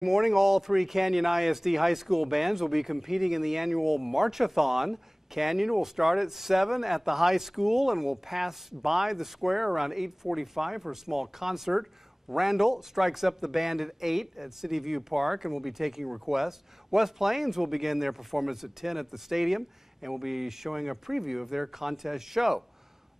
Morning, all three Canyon ISD high school bands will be competing in the annual Marchathon. Canyon will start at 7 at the high school and will pass by the square around 845 for a small concert. Randall strikes up the band at 8 at City View Park and will be taking requests. West Plains will begin their performance at 10 at the stadium and will be showing a preview of their contest show.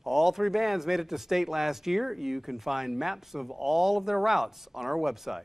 All three bands made it to state last year. You can find maps of all of their routes on our website.